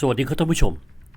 สวัสดีครับท่านผู้ชม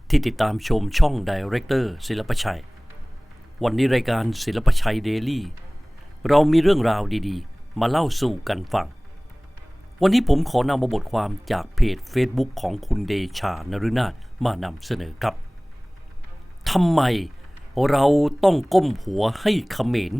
ที่ติดตามชมช่องดีเรคเตอร์ศิลปชัย วันนี้รายการศิลปชัยเดลี่เรามีเรื่องราวดีๆ มาเล่าสู่กันฟัง วันนี้ผมขอนำมาบทความจากเพจ Facebook ของคุณเดชานรุนาถมานำเสนอครับทำไมเราต้องก้มหัวให้เขมร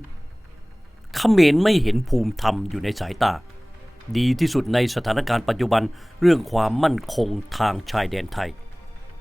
เขมรไม่เห็นภูมิธรรมอยู่ในสายตา ดีที่สุดในสถานการณ์ปัจจุบันเรื่องความมั่นคงทางชายแดนไทย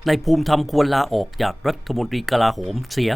ในภูมิธรรมควรลาออกจากรัฐมนตรีกลาโหมเสีย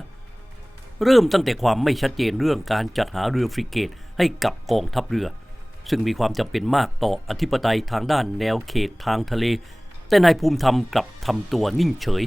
เริ่มตั้งแต่ความไม่ชัดเจนเรื่องการจัดหาเรือฟริเกตให้กับกองทัพเรือ ซึ่งมีความจำเป็นมากต่ออธิปไตยทางด้านแนวเขตทางทะเล แต่นายภูมิธรรมกลับทำตัวนิ่งเฉย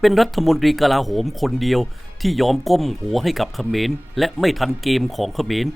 เป็นรัฐมนตรีกลาโหมคนเดียวที่ยอมก้มหัวให้กับเขมรและไม่ทันเกมของเขมร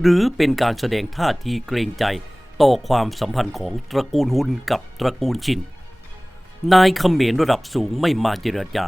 หรือเป็นการแสดงท่าทีเกรงใจต่อความสัมพันธ์ของตระกูลฮุนกับตระกูลชิน นายเขมรระดับสูงไม่มาเจรจา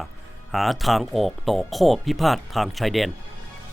หาทางออกต่อข้อพิพาททางชายแดน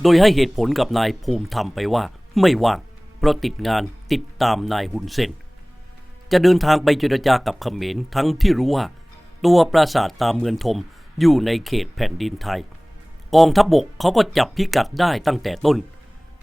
โดยให้เหตุผลกับนายภูมิธรรมไปว่าไม่ว่าง เพราะติดงานติดตามนายฮุนเซนจะเดินทางไปเจรจากับเขมรทั้งที่รู้ว่า ตัวปราสาทตามเมืองทมอยู่ในเขตแผ่นดินไทย กองทัพบบกเขาก็จับพิกัดได้ตั้งแต่ต้น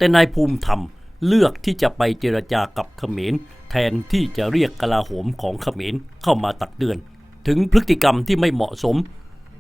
แต่นายภูมิธรรมเลือกที่จะไปเจรจากับเขมรแทนที่จะเรียกกลาโหมของเขมรเข้ามาตักเตือน ถึงพฤติกรรมที่ไม่เหมาะสม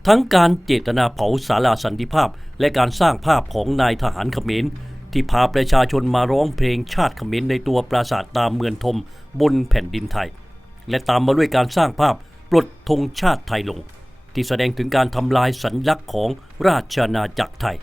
ทั้งการเจตนาเผาสาราสันติภาพ และการสร้างภาพของนายทหารเขมรที่พาประชาชนมาร้องเพลงชาติเขมรในตัวปราสาทตามเมืองทมบนแผ่นดินไทย และตามมาด้วยการสร้างภาพปลดธงชาติไทยลง ที่แสดงถึงการทำลายสัญลักษณ์ของราชอาณาจักรไทย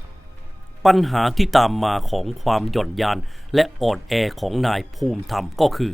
ปัญหาที่ตามมาของความหย่อนยานและอ่อนแอของนายภูมิธรรมก็คือ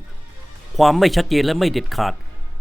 ความไม่ชัดเจนและไม่เด็ดขาด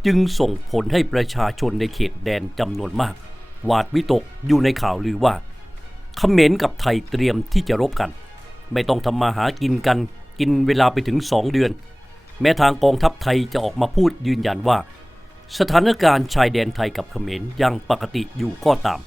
จึงส่งผลให้ประชาชนในเขตแดนจำนวนมาก หวาดวิตกอยู่ในข่าวลือว่าเขมรกับไทยเตรียมที่จะรบกัน ไม่ต้องทำมาหากินกัน กินเวลาไปถึงสองเดือน แม้ทางกองทัพไทยจะออกมาพูดยืนยันว่า สถานการณ์ชายแดนไทยกับเขมรยังปกติอยู่ก็ตาม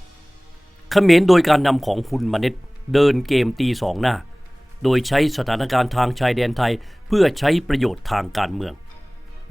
เขมรโดยการนำของคุณมาเน็ต เดินเกมตีสองหน้า โดยใช้สถานการณ์ทางชายแดนไทยเพื่อใช้ประโยชน์ทางการเมือง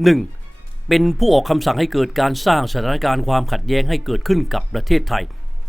1. เป็นผู้ออกคำสั่งให้เกิดการสร้างสถานการณ์ความขัดแย้งให้เกิดขึ้นกับประเทศไทย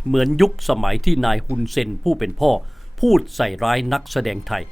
เหมือนยุคสมัยที่นายฮุนเซนผู้เป็นพ่อ พูดใส่ร้ายนักแสดงไทย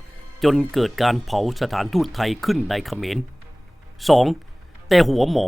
จนเกิดการเผาสถานทูตไทยขึ้นในเขมร 2. แต่หัวหมอ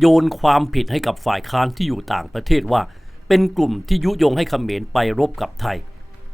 โยนความผิดให้กับฝ่ายค้านที่อยู่ต่างประเทศว่า เป็นกลุ่มที่ยุยงให้เขมรไปรบกับไทย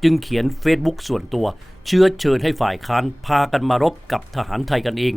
จึงเขียนเฟซบุ๊กส่วนตัว เชื้อเชิญให้ฝ่ายค้านพากันมารบกับทหารไทยกันเอง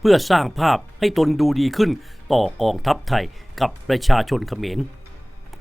เพื่อสร้างภาพให้ตนดูดีขึ้นต่อกองทัพไทยกับประชาชนเขมร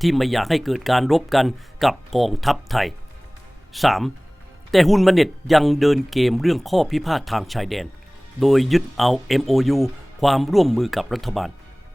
ที่ไม่อยากให้เกิดการรบกันกับกองทัพไทย 3. แต่ฮุนมาเน็ตยังเดินเกมเรื่องข้อพิพาททางชายแดน โดยยึดเอา MOU ความร่วมมือกับรัฐบาล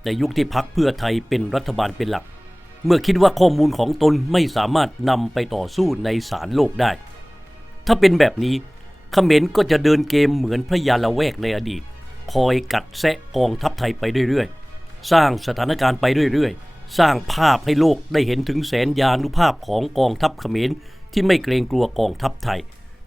ในยุคที่พักเพื่อไทยเป็นรัฐบาลเป็นหลัก เมื่อคิดว่าข้อมูลของตนไม่สามารถนำไปต่อสู้ในศาลโลกได้ ถ้าเป็นแบบนี้เขมรก็จะเดินเกมเหมือนพระยาละแวกในอดีต คอยกัดแซะกองทัพไทยไปเรื่อยๆ สร้างสถานการณ์ไปเรื่อยๆ สร้างภาพให้โลกได้เห็นถึงแสนยานุภาพของกองทัพเขมรที่ไม่เกรงกลัวกองทัพไทย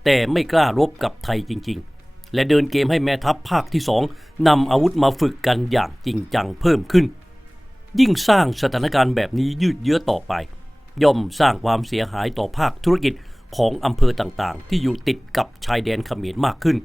แต่ไม่กล้ารบกับไทยจริง ๆ และเดินเกมให้แม่ทัพภาคที่สองนำอาวุธมาฝึกกันอย่างจริงจังเพิ่มขึ้น ยิ่งสร้างสถานการณ์แบบนี้ยืดเยื้อต่อไป ย่อมสร้างความเสียหายต่อภาคธุรกิจของอำเภอต่างๆ ที่อยู่ติดกับชายแดนเขมรมากขึ้น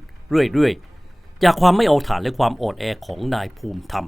เรื่อยๆ จากความไม่เอาฐานและความอ่อนแอของนายภูมิธรรม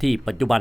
ที่ปัจจุบัน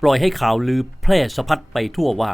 ปล่อยให้ข่าวลือแพร่สะพัดไปทั่วว่า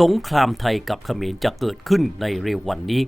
สงครามไทยกับเขมรจะเกิดขึ้นในเร็ววันนี้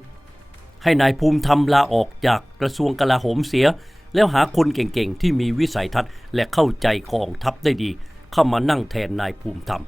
ให้นายภูมิธรรมลาออกจากกระทรวงกลาโหมเสีย แล้วหาคนเก่งๆ ที่มีวิสัยทัศน์และเข้าใจกองทัพได้ดี เข้ามานั่งแทนนายภูมิธรรม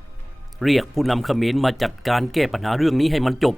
เรียกผู้นำเขมรมาจัดการแก้ปัญหาเรื่องนี้ให้มันจบ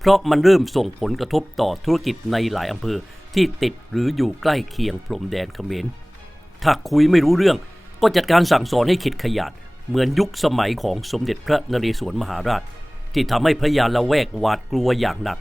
เพราะมันเริ่มส่งผลกระทบต่อธุรกิจในหลายอำเภอที่ติดหรืออยู่ใกล้เคียงพรมแดนเขมร ถ้าคุยไม่รู้เรื่อง ก็จัดการสั่งสอนให้ขิดขยาดเหมือนยุคสมัยของสมเด็จพระนเรศวรมหาราช ที่ทำให้พระยาละแวกหวาดกลัวอย่างหนัก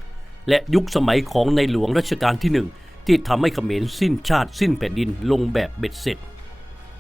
และยุคสมัยของในหลวงรัชกาลที่หนึ่งที่ทำให้เขมรสิ้นชาติสิ้นแผ่นดินลงแบบเบ็ดเสร็จ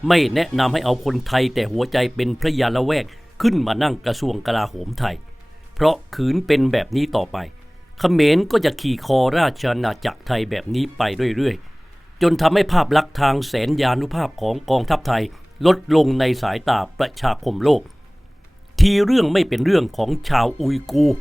ไม่แนะนำให้เอาคนไทยแต่หัวใจเป็นพระยาละแวกขึ้นมานั่งกระทรวงกลาโหมไทย เพราะขืนเป็นแบบนี้ต่อไปเขมรก็จะขี่คอราชอาณาจักรไทยแบบนี้ไปเรื่อยๆ จนทำให้ภาพลักษณ์ทางแสนยานุภาพของกองทัพไทยลดลงในสายตาประชาคมโลก ทีเรื่องไม่เป็นเรื่องของชาวอุยกูร์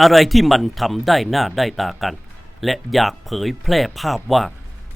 อะไรที่มันทำได้หน้าได้ตากัน และอยากเผยแพร่ภาพว่า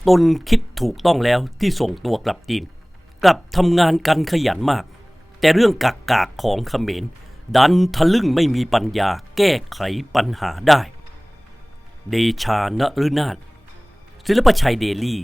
ตนคิดถูกต้องแล้วที่ส่งตัวกลับจีน กลับทำงานกันขยันมาก แต่เรื่องกากกากของเขมร ดันทะลึ่งไม่มีปัญญาแก้ไขปัญหาได้ เดชานฤนาถศิลปชัยเดลี่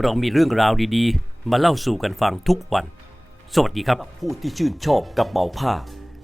เรามีเรื่องราวดีๆ มาเล่าสู่กันฟังทุกวัน สวัสดีครับ ผู้ที่ชื่นชอบกระเป๋าผ้า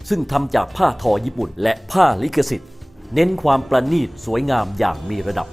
ซึ่งทำจากผ้าทอญี่ปุ่น และผ้าลิขสิทธิ์ เน้นความประณีตสวยงามอย่างมีระดับ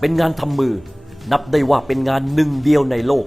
เป็นงานทำมือ นับได้ว่าเป็นงานหนึ่งเดียวในโลก